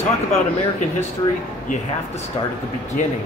talk about American history, you have to start at the beginning.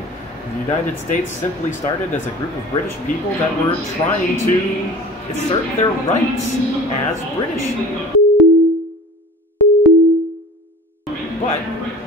The United States simply started as a group of British people that were trying to assert their rights as British. But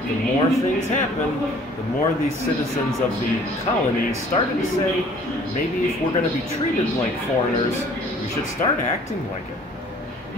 the more things happened, the more these citizens of the colonies started to say, maybe if we're going to be treated like foreigners, we should start acting like it.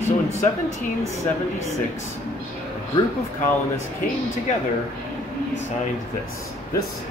So in 1776, a group of colonists came together and signed this. This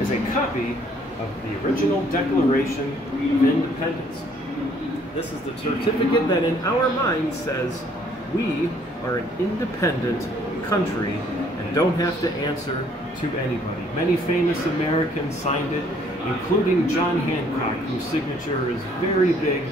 is a copy of the original Declaration of Independence. This is the certificate that in our mind says we are an independent country and don't have to answer to anybody. Many famous Americans signed it, including John Hancock, whose signature is very big,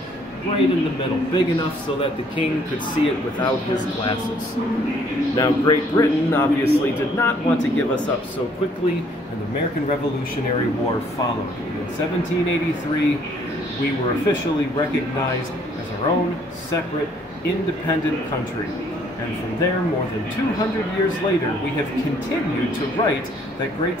right in the middle, big enough so that the king could see it without his glasses. Now, Great Britain obviously did not want to give us up so quickly, and the American Revolutionary War followed. In 1783, we were officially recognized as our own separate, independent country. And from there, more than 200 years later, we have continued to write that great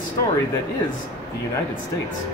story that is the United States.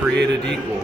Created equal,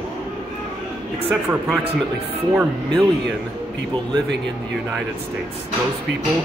except for approximately 4 million people living in the United States. Those people,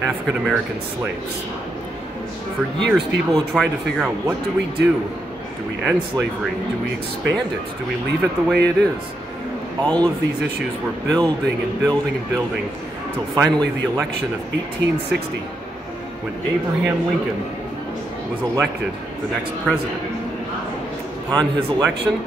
African American slaves. For years, people have tried to figure out what do we do? Do we end slavery? Do we expand it? Do we leave it the way it is? All of these issues were building and building and building until finally the election of 1860, when Abraham Lincoln was elected the next president. Upon his election,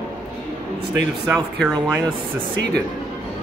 the state of South Carolina seceded,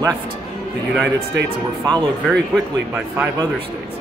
left the United States, and were followed very quickly by five other states.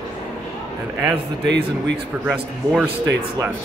And as the days and weeks progressed, more states left,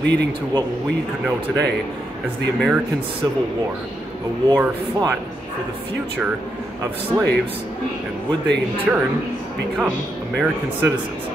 leading to what we know today as the American Civil War, a war fought for the future of slaves and would they in turn become American citizens.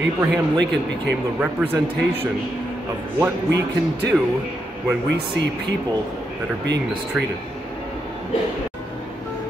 Abraham Lincoln became the representation of what we can do when we see people that are being mistreated.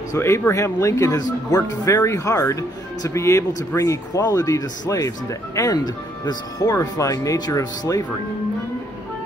So Abraham Lincoln has worked very hard to be able to bring equality to slaves and to end this horrifying nature of slavery.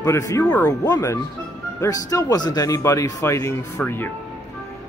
But if you were a woman, there still wasn't anybody fighting for you.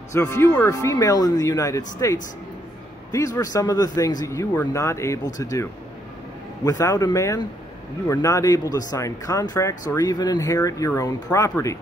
So if you were a female in the United States, these were some of the things that you were not able to do. Without a man, you are not able to sign contracts or even inherit your own property.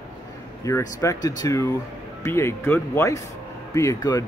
You're expected to be a good wife, be a good,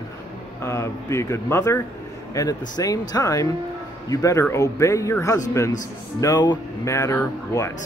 uh, be a good mother, and at the same time, you better obey your husbands no matter what.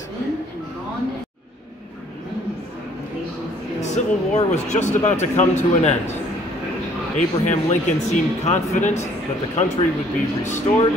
The Civil War was just about to come to an end. Abraham Lincoln seemed confident that the country would be restored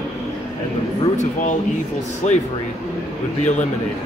and the root of all evil, slavery, would be eliminated.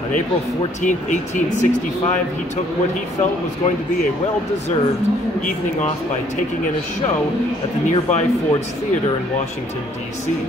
On April 14, 1865, he took what he felt was going to be a well-deserved evening off by taking in a show at the nearby Ford's Theater in Washington, D.C.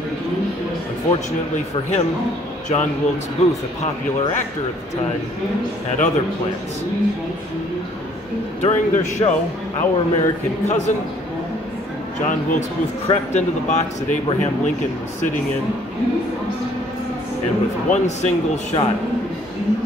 Unfortunately for him, John Wilkes Booth, a popular actor at the time, had other plans. During their show, Our American Cousin, John Wilkes Booth crept into the box that Abraham Lincoln was sitting in, and with one single shot,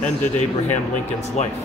ended Abraham Lincoln's life.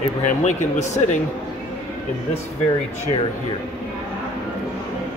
Abraham Lincoln was sitting in this very chair here.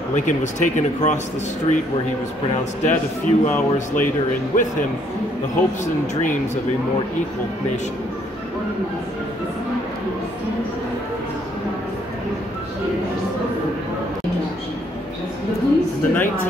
Lincoln was taken across the street where he was pronounced dead a few hours later, and with him, the hopes and dreams of a more equal nation.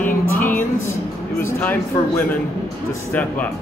19 teens, it was time for women to step up.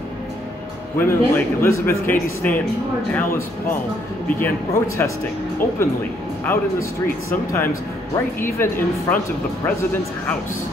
Women like Elizabeth Cady Stanton, Alice Paul began protesting openly out in the streets, sometimes right even in front of the president's house.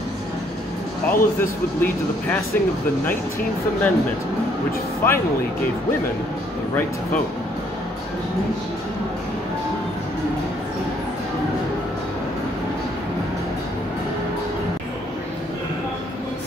All of this would lead to the passing of the 19th Amendment, which finally gave women the right to vote.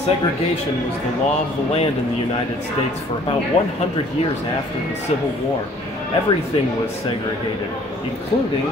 Segregation was the law of the land in the United States for about 100 years after the Civil War. Everything was segregated, including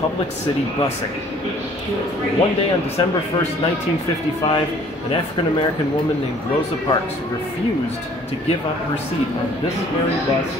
public city busing. One day on December 1st, 1955, an African American woman named Rosa Parks refused to give up her seat on this very bus,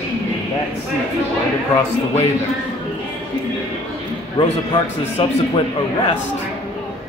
that seat right across the way there. Rosa Parks' subsequent arrest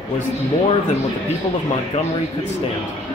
was more than what the people of Montgomery could stand.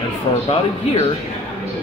And for about a year,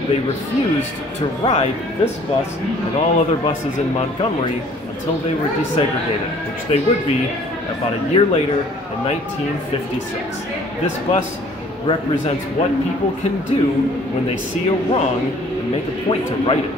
they refused to ride this bus and all other buses in Montgomery until they were desegregated, which they would be about a year later in 1956. This bus represents what people can do when they see a wrong and make a point to right it.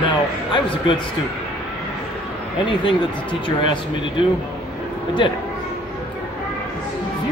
Now, I was a good student. Anything that the teacher asked me to do, I did it.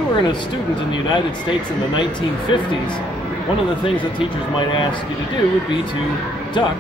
If you were in a student in the United States in the 1950s, one of the things that teachers might ask you to do would be to duck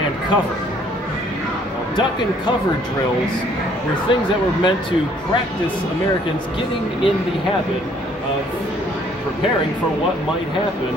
and cover. Now, duck and cover drills were things that were meant to practice Americans getting in the habit of preparing for what might happen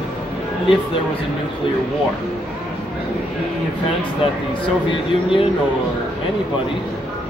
if there was a nuclear war In the event that the Soviet Union or anybody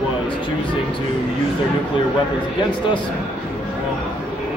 was choosing to use their nuclear weapons against us,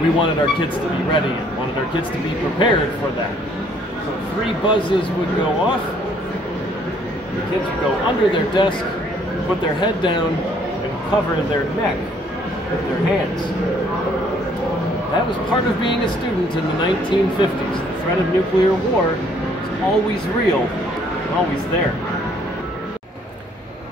we wanted our kids to be ready and wanted our kids to be prepared for that. So three buzzes would go off, the kids would go under their desk, put their head down, and cover their neck with their hands. That was part of being a student in the 1950s. The threat of nuclear war was always real, always there.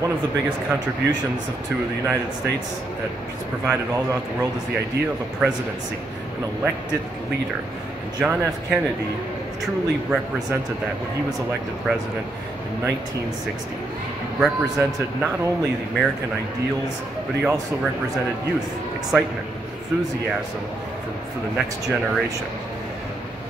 One of the biggest contributions to the United States that is provided all throughout the world is the idea of a presidency, an elected leader. And John F. Kennedy truly represented that when he was elected president in 1960. He represented not only the American ideals, but he also represented youth, excitement, enthusiasm for, for the next generation.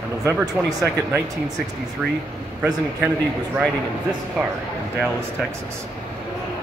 On November 22, 1963, President Kennedy was riding in this car in Dallas, Texas,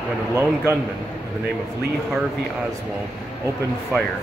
when a lone gunman by the name of Lee Harvey Oswald opened fire,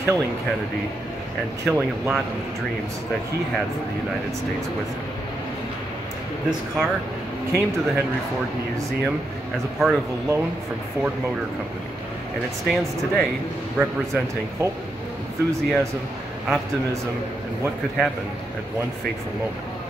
killing Kennedy and killing a lot of the dreams that he had for the United States with him. This car came to the Henry Ford Museum as a part of a loan from Ford Motor Company, and it stands today representing hope, enthusiasm, optimism, and what could happen at one fateful moment.